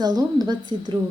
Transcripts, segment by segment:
Псалом 22.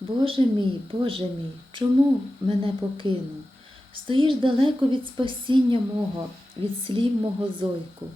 Боже мій, Боже мій, чому мене покинув? Стоїш далеко від спасіння мого, від слів мого зойку.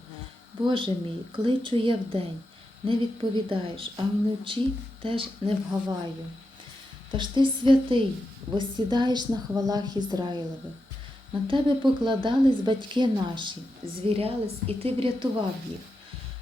Боже мій, кличу я вдень, не відповідаєш, а вночі теж не вгаваю. Та ж ти святий, воссідаєш на хвалах Ізраїлевих. На тебе покладались батьки наші, звірялись, і ти врятував їх.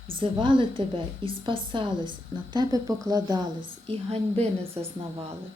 Взивали тебе і спасались, на тебе покладались, і ганьби не зазнавали.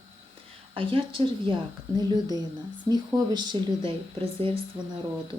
А я черв'як, не людина, сміховище людей, презирство народу.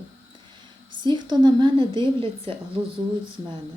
Всі, хто на мене дивляться, глузують з мене,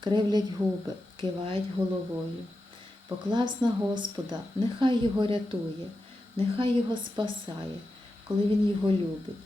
кривлять губи, кивають головою. Поклавсь на Господа, нехай його рятує, нехай його спасає, коли він його любить.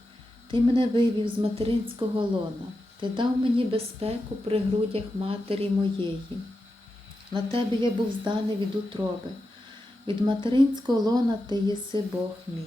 Ти мене вивів з материнського лона, ти дав мені безпеку при грудях матері моєї. На тебе я був зданий від утроби. Від материнського лона ти єси Бог мій.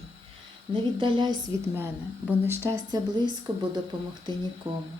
Не віддаляйся від мене, бо нещастя близько, бо допомогти нікому.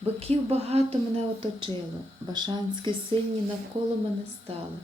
Биків багато мене оточило, башанські сильні навколо мене стали,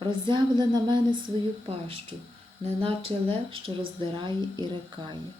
роззявили на мене свою пащу, неначе лев, що роздирає і рекає.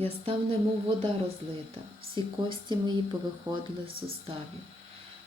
Я став, немов вода розлита, всі кості мої повиходили з суставів.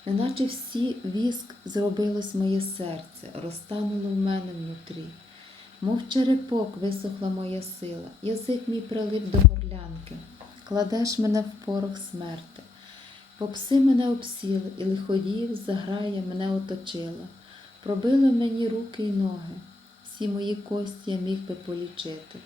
Неначе всі віск зробилось моє серце, розтануло в мене внутрі. Мов черепок висохла моя сила, язик мій прилип до горлянки, кладеш мене в порох смерти. Попси мене обсіли, і лиходіїв заграя мене оточила. Пробили мені руки й ноги, всі мої кості я міг би полічити.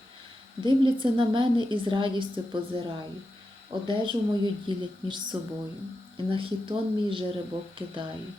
Дивляться на мене і з радістю позираю, одежу мою ділять між собою, і на хітон мій жеребок кидають.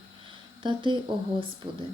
Та ти, о Господи,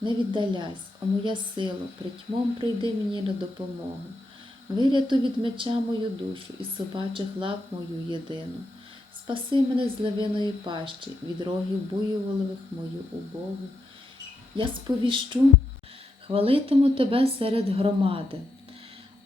не віддаляйся, о моя сила, притьмом прийди мені на допомогу. Вирятуй від меча мою душу і собачих лап мою єдину. Спаси мене з левиної пащі, від рогів буйоволових мою убогу. Я сповіщу, хвалитиму тебе серед громади.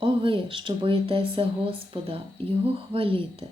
О ви, що боїтеся Господа, Його хваліте,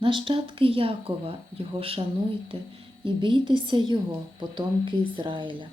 нащадки Якова, Його шануйте і бійтеся Його, потомки Ізраїля.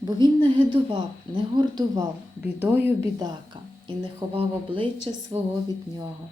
Бо він не гидував, не гордував бідою бідака і не ховав обличчя свого від нього.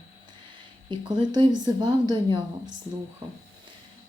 І коли той взивав до нього, слухав.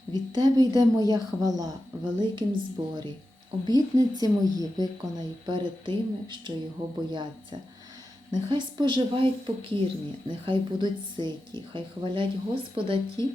Від тебе йде моя хвала в великім зборі. Обітниці мої виконай перед тими, що його бояться. Нехай споживають покірні, нехай будуть ситі, хай хвалять Господа ті,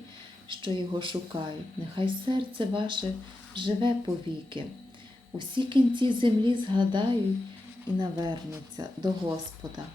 що його шукають, нехай серце ваше живе повіки. Усі кінці землі згадають і навернуться до Господа,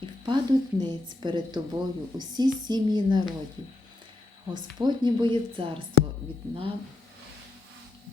і впадуть ниць перед тобою усі сім'ї народів. Господнє боє царство від над,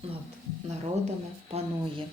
над народами панує.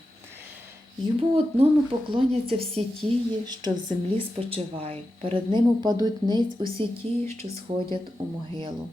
Йому одному поклоняться всі тії, що в землі спочивають, перед ним упадуть ниць усі ті, що сходять у могилу.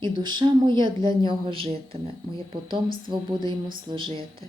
І душа моя для нього житиме, моє потомство буде йому служити,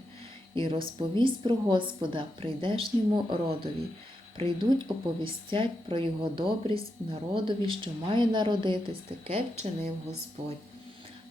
і розповість про Господа прийдешньому родові, прийдуть, оповістять про його добрість народові, що має народитись, таке вчинив Господь.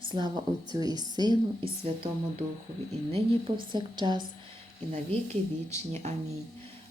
Слава Отцю і Сину, і Святому Духові, і нині повсякчас і навіки вічні. Амінь.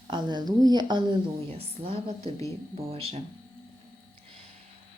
Алелуя, Алелуя, слава тобі, Боже.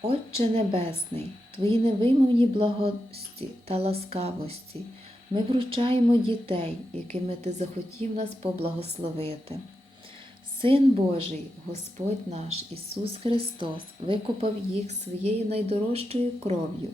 Отче Небесний, Твої невимовні благості та ласкавості ми вручаємо дітей, якими Ти захотів нас поблагословити. Син Божий, Господь наш Ісус Христос, викупав їх своєю найдорожчою кров'ю,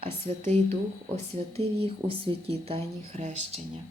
а Святий Дух освятив їх у святій тайні хрещення.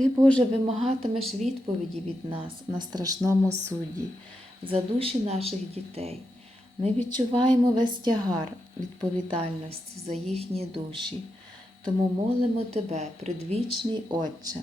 Ти, Боже, вимагатимеш відповіді від нас на страшному суді за душі наших дітей. Ми відчуваємо весь тягар відповідальності за їхні душі, тому молимо Тебе, предвічний Отче,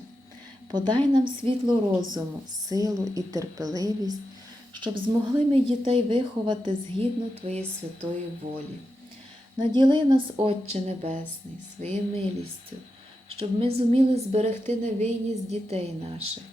подай нам світло розуму, силу і терпеливість, щоб змогли ми дітей виховати згідно Твоєї святої волі. Наділи нас, Отче Небесний, своєю милістю щоб ми зуміли зберегти невинність дітей наших,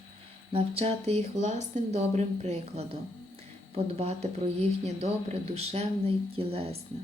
навчати їх власним добрим прикладом, подбати про їхнє добре, душевне і тілесне.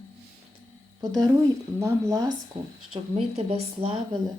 Подаруй нам ласку, щоб ми тебе славили,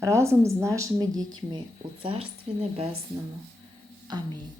разом з нашими дітьми у Царстві Небесному. Амінь.